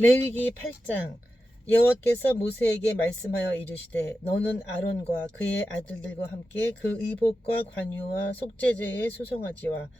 레위기 8장 여호와께서 모세에게 말씀하여 이르시되 너는 아론과 그의 아들들과 함께 그 의복과 관유와 속죄제의 수송아지와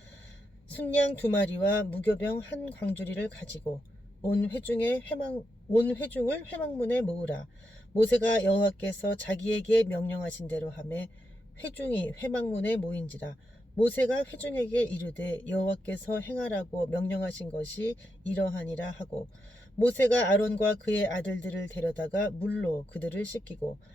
순양 두 마리와 무교병 한 광주리를 가지고 온 회중의 회망 온 회중을 회망문에 모으라. 모세가 여호와께서 자기에게 명령하신 대로 하매 회중이 회망문에 모인지라 모세가 회중에게 이르되 여호와께서 행하라고 명령하신 것이 이러하니라 하고 모세가 아론과 그의 아들들을 데려다가 물로 그들을 씻기고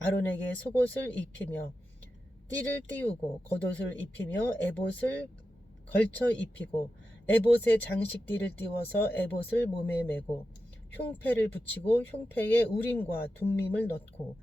아론에게 속옷을 입히며 띠를 띄우고 겉옷을 입히며 에봇을 걸쳐 입히고 에봇에 장식띠를 띄워서 에봇을 몸에 메고 흉패를 붙이고 흉패에 우림과 둠밈을 넣고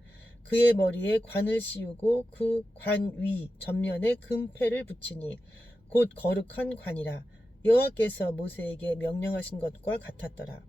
그의 머리에 관을 씌우고 그 관 위 전면에 금패를 붙이니 곧 거룩한 관이라 여호와께서 모세에게 명령하신 것과 같았더라.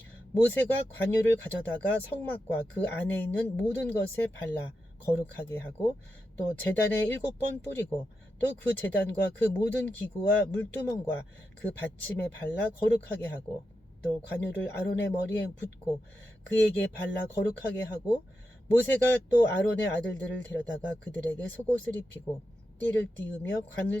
모세가 관유를 가져다가 성막과 그 안에 있는 모든 것에 발라 거룩하게 하고 또 제단에 일곱 번 뿌리고 또그 제단과 그 모든 기구와 물두멍과 그 받침에 발라 거룩하게 하고 또 관유를 아론의 머리에 붓고 그에게 발라 거룩하게 하고 모세가 또 아론의 아들들을 데려다가 그들에게 속옷을 입히고 띠를 띄우며 관을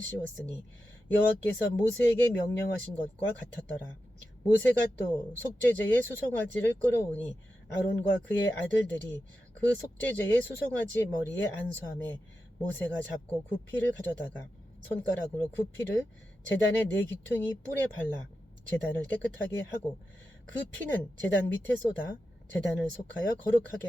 씌웠으니 여호와께서 모세에게 명령하신 것과 같았더라. 모세가 또 속죄제의 수송아지를 끌어오니 아론과 그의 아들들이 그 속죄제의 수송아지 머리에 안수함에 모세가 잡고 그 피를 가져다가 손가락으로 그 피를 제단의 네 귀퉁이 뿔에 발라 제단을 깨끗하게 하고 그 피는 제단 밑에 쏟아 제단을 속하여 거룩하게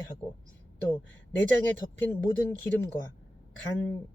하고 또 내장에 덮인 모든 기름과 간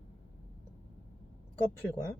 껍풀과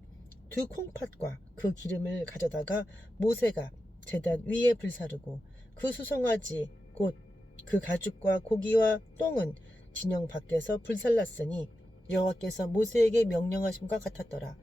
두 콩팥과 그 기름을 가져다가 모세가 제단 위에 불사르고 그 수송아지 곧 그 가죽과 고기와 똥은 진영 밖에서 불살랐으니 여호와께서 모세에게 명령하심과 같았더라.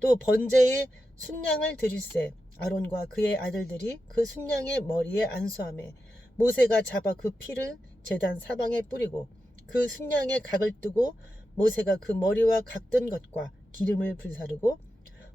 또 번제에 순양을 드릴세 아론과 그의 아들들이 그 순양의 머리에 안수함에 모세가 잡아 그 피를 제단 사방에 뿌리고 그 순양의 각을 뜨고 모세가 그 머리와 각든 것과 기름을 불사르고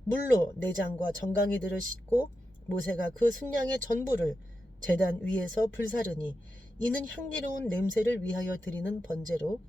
물로 내장과 정강이들을 씻고 모세가 그 순양의 전부를 제단 위에서 불사르니 이는 향기로운 냄새를 위하여 드리는 번제로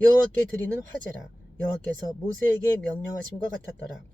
여호와께 드리는 화제라 여호와께서 모세에게 명령하심과 같았더라.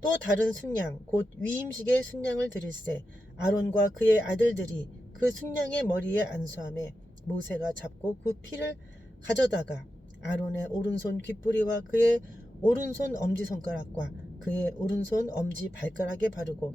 또 다른 순양 곧 위임식의 순양을 드릴세. 아론과 그의 아들들이 그 순양의 머리에 안수함에 모세가 잡고 그 피를 가져다가 아론의 오른손 귓뿌리와 그의 오른손 엄지손가락과 그의 오른손 엄지 발가락에 바르고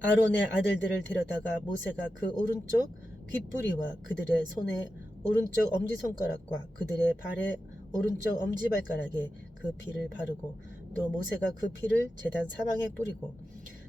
아론의 아들들을 데려다가 모세가 그 오른쪽 귓뿌리와 그들의 손의 오른쪽 엄지손가락과 그들의 발의 오른쪽 엄지발가락에 그 피를 바르고 또 모세가 그 피를 제단 사방에 뿌리고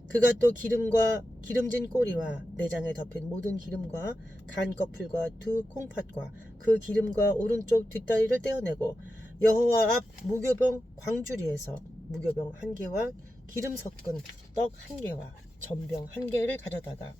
그가 또 기름과 기름진 꼬리와 내장에 덮인 모든 기름과 간 껍풀과 두 콩팥과 그 기름과 오른쪽 뒷다리를 떼어내고 여호와 앞 무교병 광주리에서 무교병 한 개와 기름 섞은 떡 한 개와 전병 한 개를 가져다가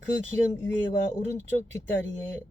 그 기름 위에와 오른쪽 뒷다리에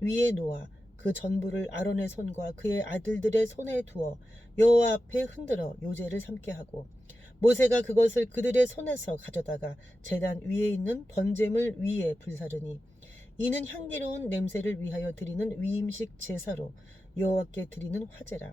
위에 놓아 그 전부를 아론의 손과 그의 아들들의 손에 두어 여호와 앞에 흔들어 요제를 삼게 하고 모세가 그것을 그들의 손에서 가져다가 제단 위에 있는 번제물 위에 불사르니 이는 향기로운 냄새를 위하여 드리는 위임식 제사로 여호와께 드리는 화제라.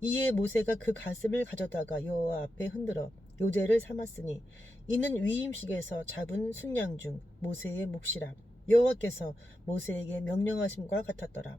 이에 모세가 그 가슴을 가져다가 여호와 앞에 흔들어 요제를 삼았으니 이는 위임식에서 잡은 순양 중 모세의 몫이라. 여호와께서 모세에게 명령하심과 같았더라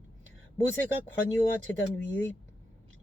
모세가 관유와 제단 위의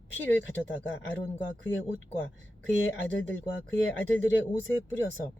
피를 가져다가 아론과 그의 옷과 그의 아들들과 그의 아들들의 옷에 뿌려서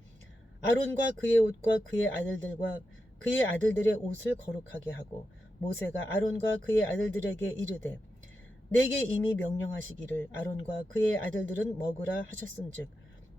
아론과 그의 옷과 그의 아들들과 그의 아들들의 옷을 거룩하게 하고 모세가 아론과 그의 아들들에게 이르되 내게 이미 명령하시기를 아론과 그의 아들들은 먹으라 하셨은즉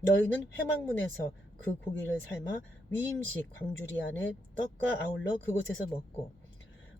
너희는 회막문에서 그 고기를 삶아 위임식 광주리 안에 떡과 아울러 그곳에서 먹고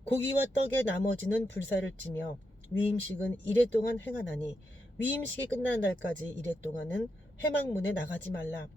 고기와 떡에 나머지는 불사를 찌며 위임식은 이래 동안 행하나니 위임식이 끝나는 날까지 이래 동안은 회막문에 나가지 말라.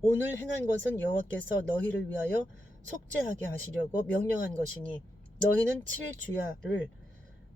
오늘 행한 것은 여호와께서 너희를 위하여 속죄하게 하시려고 명령한 것이니 너희는 칠 주야를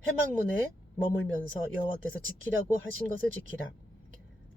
회막문에 머물면서 여호와께서 지키라고 하신 것을 지키라.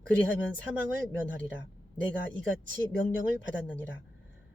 그리하면 사망을 면하리라. 내가 이같이 명령을 받았느니라.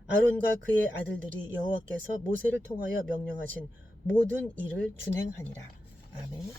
아론과 그의 아들들이 여호와께서 모세를 통하여 명령하신 모든 일을 준행하니라. 아멘.